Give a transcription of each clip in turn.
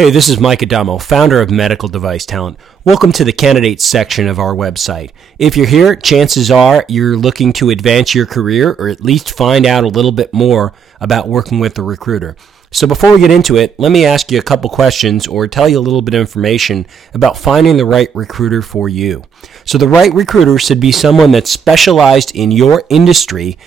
Hey, this is Mike Adamo, founder of Medical Device Talent. Welcome to the candidates section of our website. If you're here, chances are you're looking to advance your career or at least find out a little bit more about working with a recruiter. So before we get into it, let me ask you a couple questions or tell you a little bit of information about finding the right recruiter for you. So the right recruiter should be someone that's specialized in your industry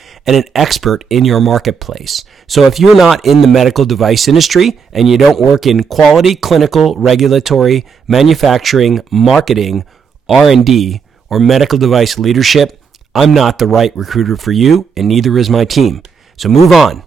and an expert in your marketplace. So if you're not in the medical device industry and you don't work in quality, clinical, regulatory, manufacturing, marketing, R&D, or medical device leadership, I'm not the right recruiter for you and neither is my team. So move on.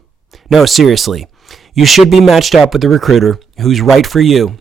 No, seriously. You should be matched up with a recruiter who's right for you,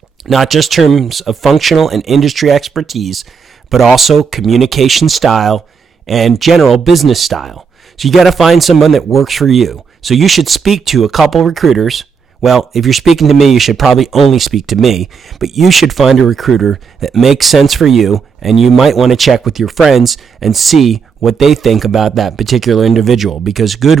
not just terms of functional and industry expertise, but also communication style and general business style. So you got to find someone that works for you. So you should speak to a couple recruiters well, if you're speaking to me, you should probably only speak to me, but you should find a recruiter that makes sense for you, and you might want to check with your friends and see what they think about that particular individual because good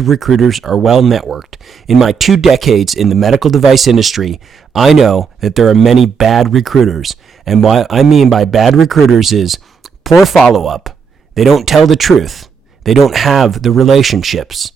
recruiters are well networked. In my two decades in the medical device industry, I know that there are many bad recruiters, and what I mean by bad recruiters is poor follow up. They don't tell the truth. They don't have the relationships.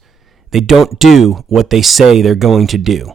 They don't do what they say they're going to do.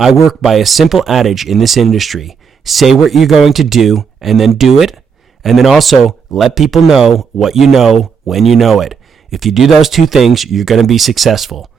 I work by a simple adage in this industry say what you're going to do and then do it. And then also let people know what you know when you know it. If you do those two things, you're going to be successful.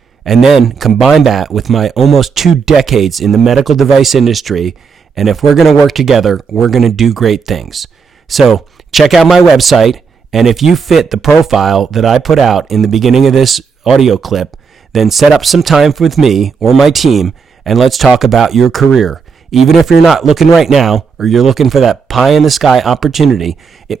And then combine that with my almost two decades in the medical device industry. And if we're going to work together, we're going to do great things. So check out my website. And if you fit the profile that I put out in the beginning of this audio clip, then set up some time with me or my team and let's talk about your career. Even if you're not looking right now or you're looking for that pie in the sky opportunity, it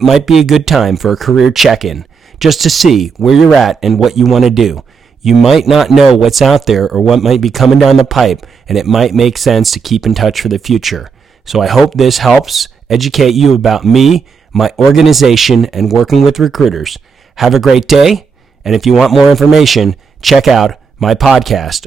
might be a good time for a career check in just to see where you're at and what you want to do. You might not know what's out there or what might be coming down the pipe, and it might make sense to keep in touch for the future. So I hope this helps educate you about me, my organization, and working with recruiters. Have a great day, and if you want more information, check out my podcast,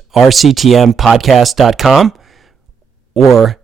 rctmpodcast.com, or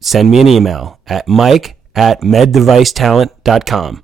send me an email at mike at meddevicetalent.com.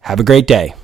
Have a great day.